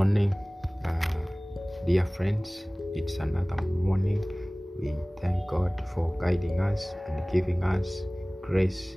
morning, uh, dear friends. It's another morning. We thank God for guiding us and giving us grace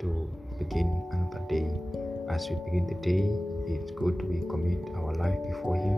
to begin another day. As we begin the day, it's good we commit our life before Him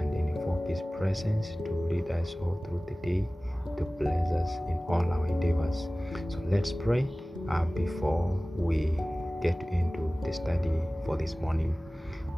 and then invoke His presence to lead us all through the day, to bless us in all our endeavors. So let's pray uh, before we get into the study for this morning.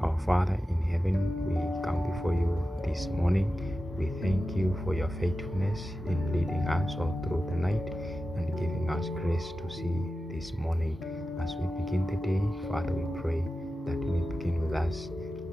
Our Father in heaven, we come before you this morning. We thank you for your faithfulness in leading us all through the night and giving us grace to see this morning. As we begin the day, Father, we pray that you begin with us.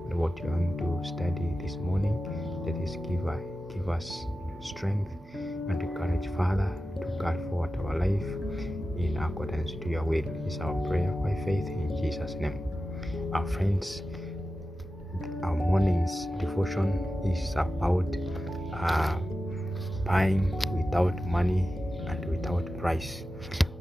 and What you going to study this morning, let us give, give us strength and courage, Father, to guard forward our life in accordance to your will. Is our prayer by faith in Jesus' name. Our friends, our morning's devotion is about uh, buying without money and without price.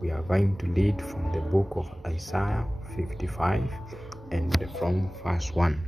We are going to read from the book of Isaiah 55 and from verse 1.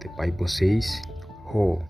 The Bible says, Ho,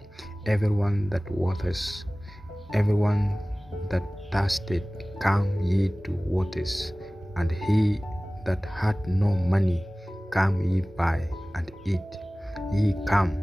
everyone that waters, everyone that thirsted, come ye to waters, and he that had no money, come ye buy and eat. Ye come,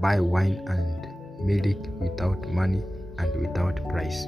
buy wine and milk without money and without price.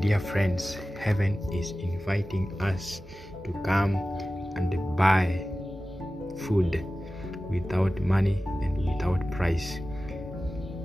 Dear friends, heaven is inviting us to come and buy food without money and without price.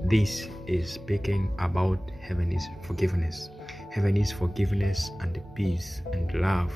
This is speaking about heaven's forgiveness. Heaven's forgiveness and peace and love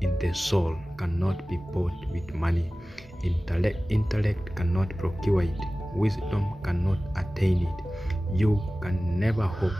in the soul cannot be bought with money. Intellect, intellect cannot procure it. Wisdom cannot attain it. You can never hope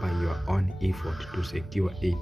by your own effort to secure it,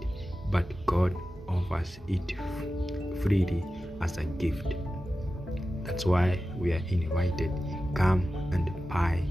but God offers it freely as a gift. That's why we are invited. Come and buy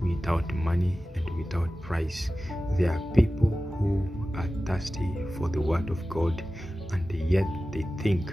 without money and without price. There are people who are thirsty for the Word of God, and yet they think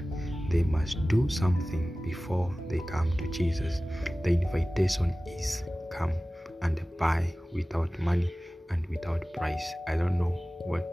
they must do something before they come to Jesus. The invitation is come and buy without money and without price. I don't know what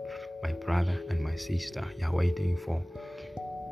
my brother and my sister are waiting for.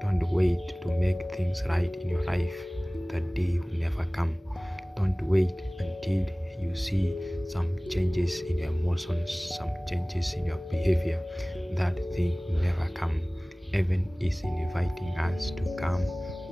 Don't wait to make things right in your life. That day will never come. Don't wait until you see some changes in your emotions, some changes in your behavior. That thing will never come. Heaven is inviting us to come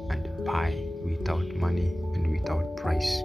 and buy without money and without price.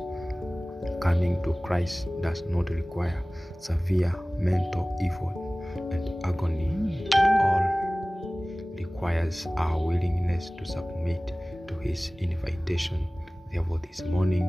Coming to Christ does not require severe mental effort and agony. All requires our willingness to submit to His invitation. Therefore, this morning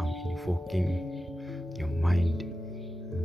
I'm invoking your mind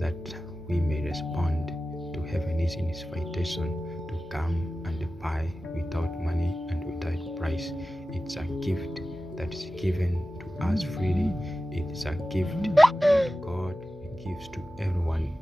that we may respond to heaven's invitation come and buy without money and without price. It's a gift that is given to us freely. It is a gift that God gives to everyone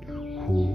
who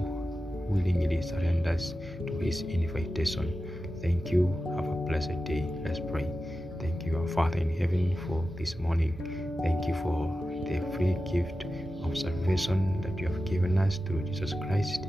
willingly surrenders to His invitation. Thank you. Have a blessed day. Let's pray. Thank you, our Father in heaven, for this morning. Thank you for the free gift of salvation that you have given us through Jesus Christ,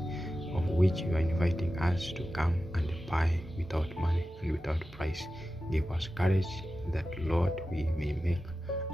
of which you are inviting us to come and buy without money and without price. Give us courage that, Lord, we may make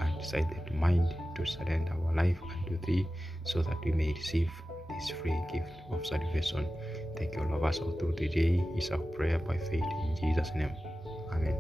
a decided mind to surrender our life unto Thee so that we may receive this free gift of salvation. Thank you, all of us, all through the day. Is our prayer by faith in Jesus' name. Amen.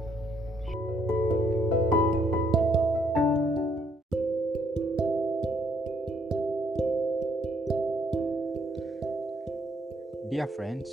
Dear friends,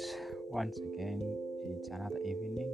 once again, it's another evening.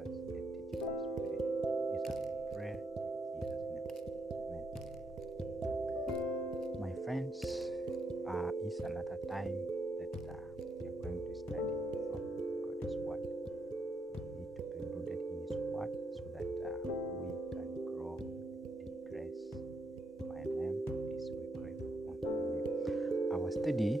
Study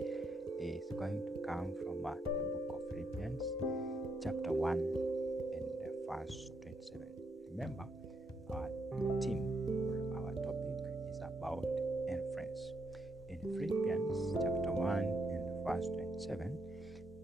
is going to come from uh, the book of Philippians, chapter 1, and verse 27. Remember, our theme or our topic is about inference. In Philippians chapter 1 and verse 27,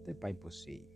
the Bible says,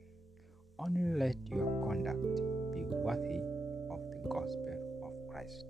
Only let your conduct be worthy of the gospel of Christ,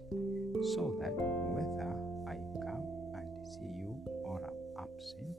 so that whether I come and see you or am absent,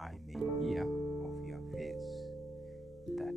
I may hear of your faith, that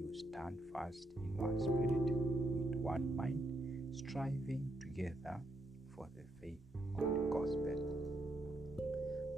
you stand fast in one spirit, with one mind, striving together for the faith of the gospel.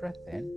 Brethren,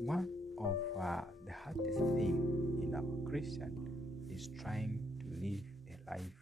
one of uh, the hardest things in our Christian is trying to live a life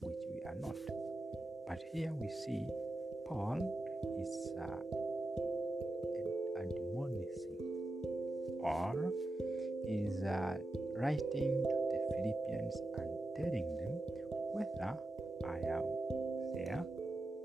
which we are not. But here we see Paul is uh, or is uh, writing to the Philippians and telling them whether I am there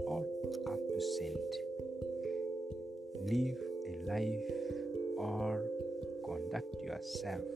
or absent. Live a life or conduct yourself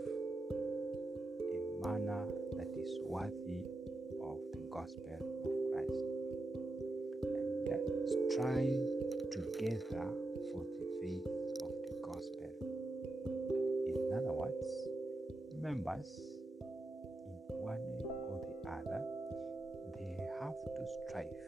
in a manner that is worthy of the gospel of Christ and uh, strive together for the faith members in one way or the other, they have to strive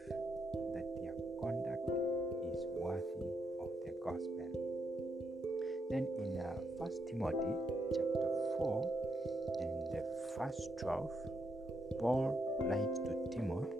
that their conduct is worthy of the gospel. Then in uh, First Timothy chapter 4 and the verse 12, Paul writes to Timothy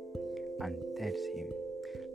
and tells him,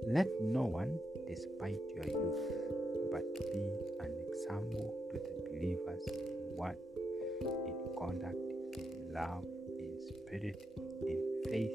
Let no one despite your youth, but be an example to the believers in word, in conduct, in love, in spirit, in faith,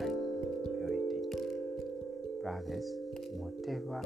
and in purity. Brothers, whatever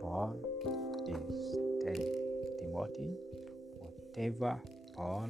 Paul is telling Timothy, whatever Paul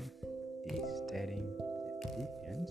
is telling the Philippians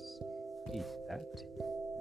is that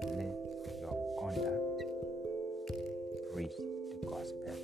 let your conduct preach the gospel,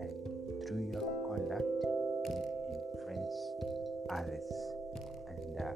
and through your others. And uh,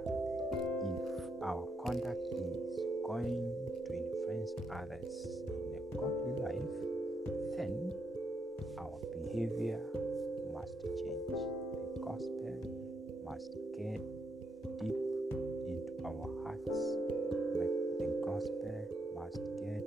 if our conduct is going to influence others in a godly life, then our behavior must change. The gospel must get deep into our hearts. The gospel must get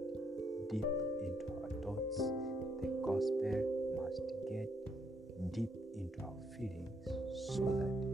deep into our thoughts. The gospel must get deep into our feelings so that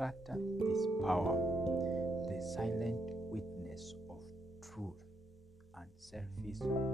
Character is power, the silent witness of truth and service of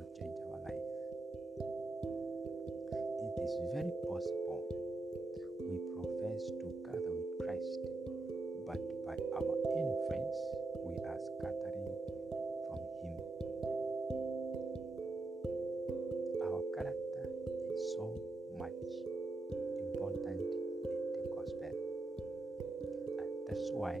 why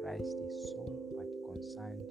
Christ is so much concerned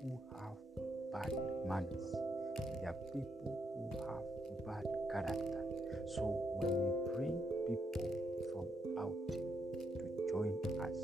who have bad manners. There are people who have bad character. So when we bring people from out to join us,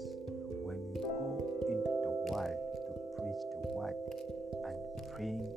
when we go into the world to preach the word and bring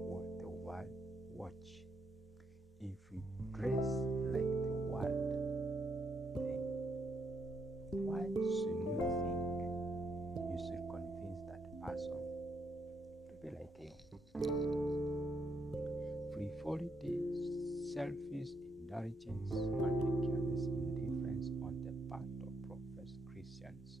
Selfish indulgence and careless indifference on the part of professed Christians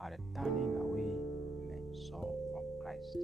are turning away men so from Christ.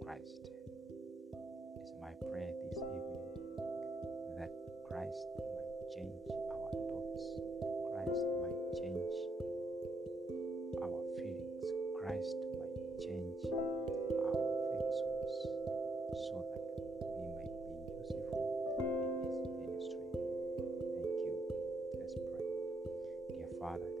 Father.